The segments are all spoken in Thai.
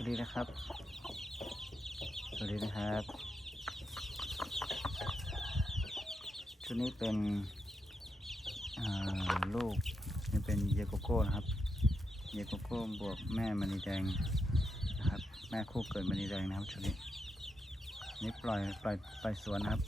วัสดีนะครับ สวัสดีนะครับชุดนี้เป็นลูกนี่เป็นเยโกโก้นะครับ เยโกโก้บวกแม่มณีแดงนะครับ แม่คู่เกิดมณีแดงนะครับชุดนี้ นี่ปล่อยปล่อยปล่อยสวนนะครับ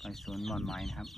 ปล่อยสวนหมอนไหมนะครับ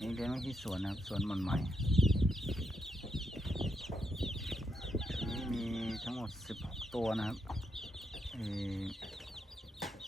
นี่เลี้ยงไว้ที่สวนนะครับ สวนหมอนไหม ชุดนี้มี ทั้งหมด16ตัวนะครับ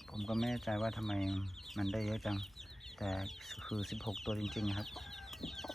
ผมก็ไม่แน่ใจว่าทำไมมันได้เยอะจัง แต่คือ16ตัวจริงๆครับ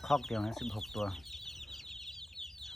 คอกเดียวนะ16ตัว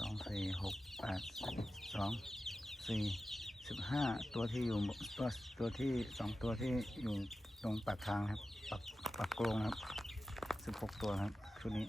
2 4 6 8 2 4 15ตัวที่อยู่ตัวตัวที่2ตัวที่อยู่ตรงปากทางครับ ปักปักกรงครับ16ตัวครับชุดนี้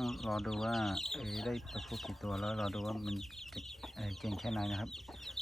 ต้องรอดูว่าเอ่อได้ตัวผู้กี่ตัวแล้วรอดูว่ามันจะเเก่งแค่ไหนนะครับ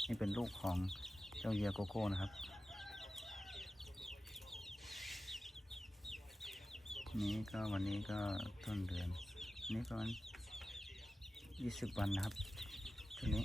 นี่เป็นลูกของเจ้าเยียโกโก้นะครับ นี้ก็วันนี้ก็ต้นเดือนอันนี้ประมาณยี่สิบวันนะครับชุดนี้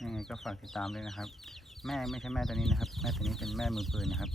ยังไงก็ฝากติดตามด้วยนะครับ แม่ไม่ใช่แม่ตัวนี้นะครับ แม่ตัวนี้เป็นแม่มือปืนนะครับ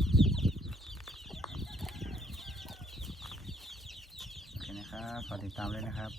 โอเครับฝากติดตามเลยนะครับ